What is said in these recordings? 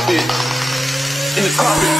carpet, in the carpet.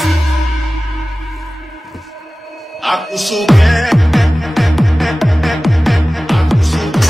Aku suka Aku suka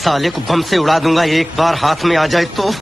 साले को बम से उड़ा दूँगा एक बार हाथ में आ जाए तो